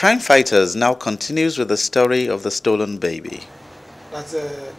Crime Fighters now continues with the story of the stolen baby. That uh,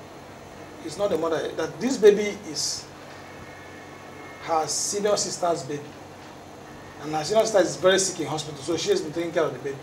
it's not the mother, that this baby is her senior sister's baby. And her senior sister is very sick in hospital, so she has been taking care of the baby.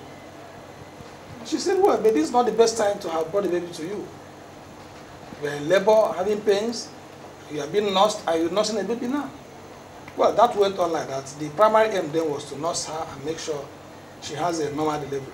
She said, well, this is not the best time to have brought the baby to you. You're in labor, having pains, you are being nursed, are you nursing the baby now? Well, that went on like that. The primary aim then was to nurse her and make sure she has a normal delivery.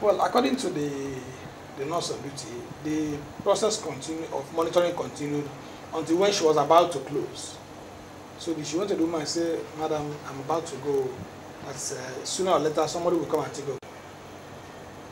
Well, according to the, the nurse of duty, the process continued, of monitoring continued until when she was about to close. So she went to the woman and said, Madam, I'm about to go. That's, uh, sooner or later, somebody will come and take over.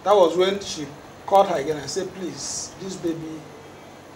That was when she called her again and said, please, this baby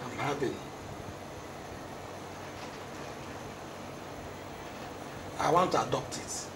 I'm having, I want to adopt it.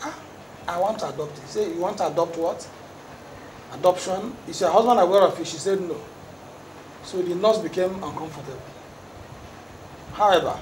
Ah, I want to adopt it. Say, you want to adopt what? Adoption. Is your husband aware of it? She said no. So the nurse became uncomfortable. However,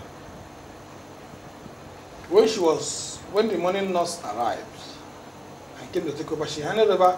when she was, when the morning nurse arrived and came to take over, she handed over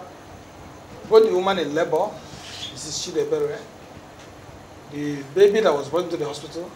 both the woman in labor, Mrs. Chidebere, the baby that was brought into the hospital,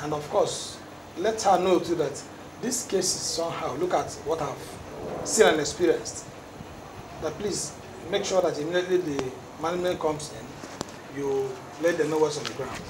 and of course, let her know too that this case is somehow, look at what I've seen and experienced. That please make sure that immediately the management comes in, you let them know what's on the ground.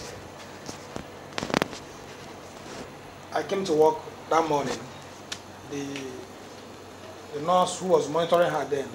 I came to work that morning. The, the nurse who was monitoring her then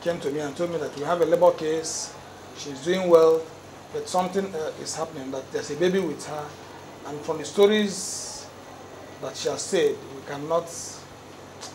came to me and told me that we have a labor case, she's doing well, but something uh, is happening, that there's a baby with her, and from the stories that she has said, we cannot,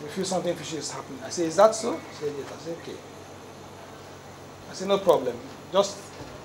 we feel something fishy is happening. I said, is that so? She said, yes. I said, okay. I said, no problem. Just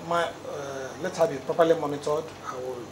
my, uh, let her be properly monitored. I will,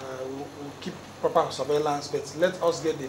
uh, we'll, keep proper surveillance, but let us get the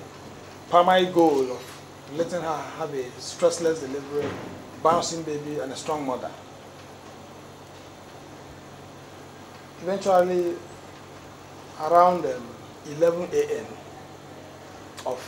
primary goal of letting her have a stressless delivery, bouncing baby, and a strong mother. Eventually, around um, 11 a.m. of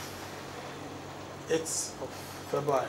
8th of February,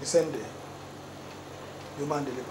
the same day, human delivered.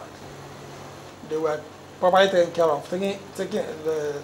They were properly taken care of, taking, taking the,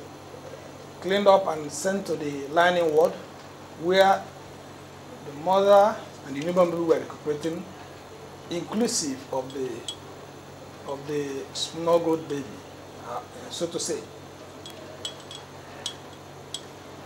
cleaned up and sent to the lining ward where the mother and the newborn baby were recuperating, inclusive of the of the snuggled baby, uh, so to say.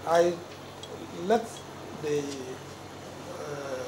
I let the uh,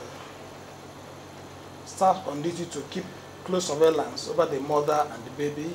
staff on duty to keep close surveillance over the mother and the baby,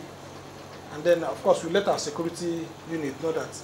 and then of course we let our security unit know that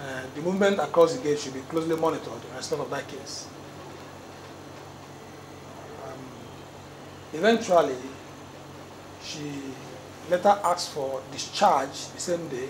uh, the movement across the gate should be closely monitored in respect of that case. Eventually, she later asked for discharge the same day,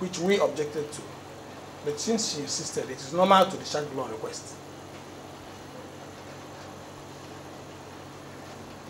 which we objected to. But since she insisted, it is normal to discharge below request.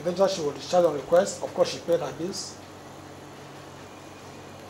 Eventually, she was discharged on request. Of course, she paid her bills.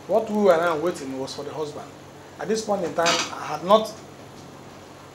What we were now waiting was for the husband. At this point in time, I had not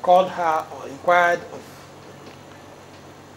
called her or inquired of,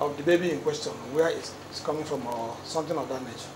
of the baby in question, where it's, coming from or something of that nature.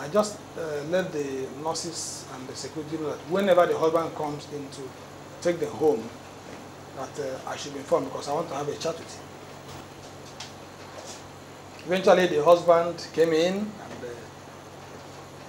I just uh, let the nurses and the security know that whenever the husband comes in to take them home, that uh, I should be informed because I want to have a chat with him. Eventually, the husband came in and uh,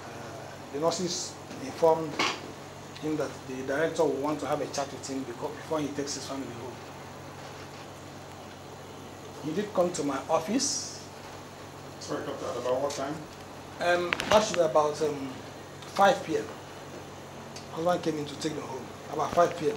uh, the nurses informed him that the director will want to have a chat with him before he takes his family home. He did come to my office. Sorry, Doctor, about what time? Um, should about um, 5 p.m. Husband came in to take them home, about 5 p.m.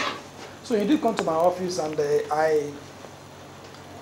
So he did come to my office and uh, I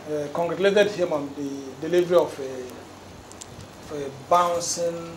uh, congratulated him on the delivery of a, a bouncing,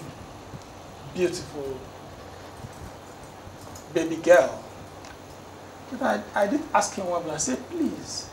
beautiful baby girl. But I, I did ask him one, I said, please,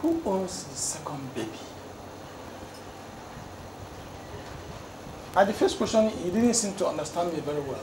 who owns the second baby? At the first question, he didn't seem to understand me very well.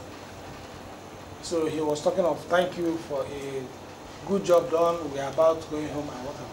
So he was talking of thank you for a good job done, we are about going home and whatever.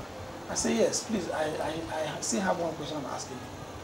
I say, yes, please, I, I, I still have one question I'm asking.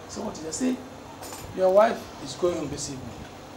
So what did I say? Your wife is going home this evening.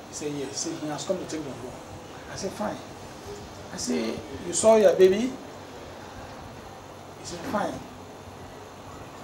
He said, yes. Said, he has come to take me home. I said, fine. I say, you saw your baby? He said, fine.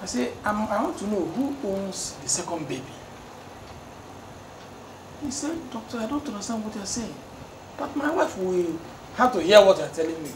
I say, I want to know who owns the second baby. He said, doctor, I don't understand what you're saying. But my wife will have to hear what you're telling me.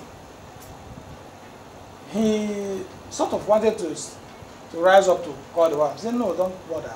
He sort of wanted to, to rise up to call the wife. I said, no, don't bother.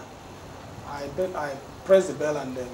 I, be- I pressed the bell and then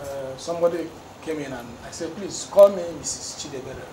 uh, somebody came in and I said, please call me Mrs. Chidebere.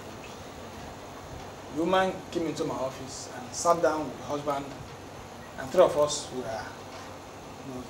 The woman came into my office and sat down with the husband and three of us were,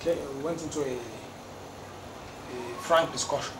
ca- we went into a, a frank discussion.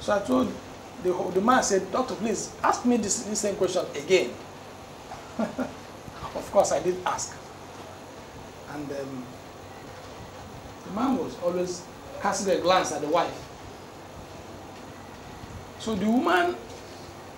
So I told the, the man, I said, doctor, please ask me this, this same question again. of course, I did ask. And um, the man was always casting a glance at the wife. So the woman,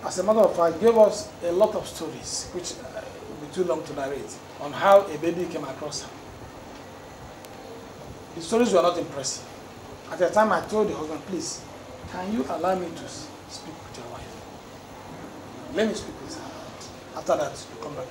as a matter of fact, gave us a lot of stories, which uh, be too long to narrate, on how a baby came across her. The stories were not impressive. At the time, I told the husband, please, can you allow me to speak with your wife? Let me speak with her. After that, you come back.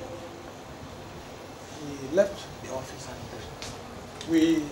He left the office and we,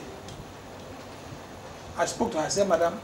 I spoke to her, I said, Madam,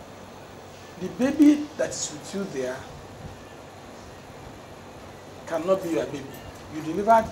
the baby that is with you there cannot be your baby. You delivered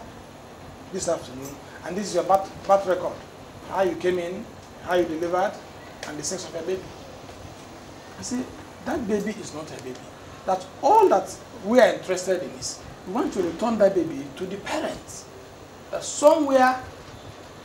this afternoon, and this is your birth, birth record. How you came in, how you delivered, and the sex of your baby. I say, that baby is not a baby. That all that we are interested in is we want to return that baby to the parents. That somewhere,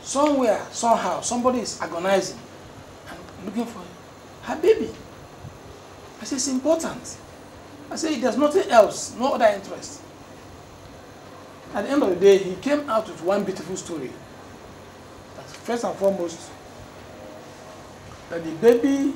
somewhere, somehow, somebody is agonizing and looking for her baby. I say, it's important. I say, there's nothing else, no other interest. At the end of the day, he came out with one beautiful story. That first and foremost, that the baby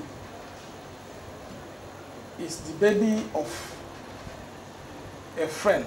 is the baby of a friend.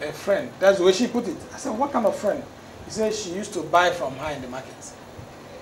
A friend. That's the way she put it. I said, what kind of friend? He said she used to buy from her in the market.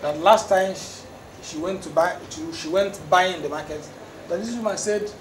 That last time she, she went to buy, she, she went buying in the market, that this woman said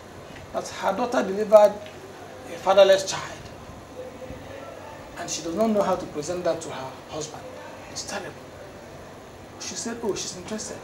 that her daughter delivered a fatherless child. And she does not know how to present that to her husband. It's terrible. She said, oh, she's interested.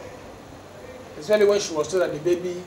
Especially when she was told that the baby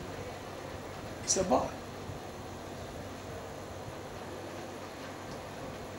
is a boy.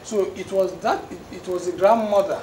So it was that, it, it was the grandmother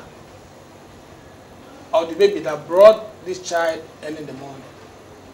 of the baby that brought this child early in the morning.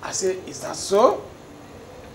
I said, is that so?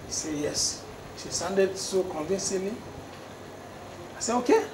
He said, yes. She sounded so convincingly. I said, okay.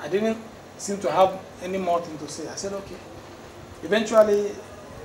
I didn't seem to have any more thing to say. I said, okay. Eventually,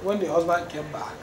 when the husband came back,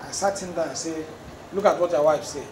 I sat him down and said, look at what your wife said.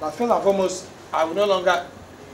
But first and foremost, I will no longer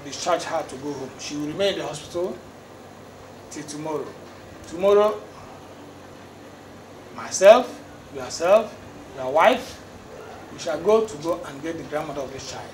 discharge her to go home. She will remain in the hospital till tomorrow. Tomorrow, myself, yourself, your wife, we shall go to go and get the grandmother of this child.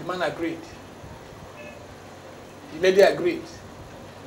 The man agreed. The lady agreed.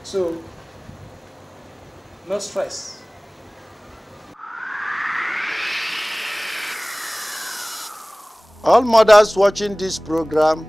So, no stress. All mothers watching this program,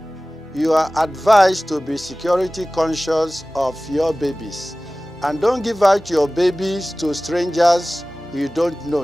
you are advised to be security conscious of your babies and don't give out your babies to strangers you don't know.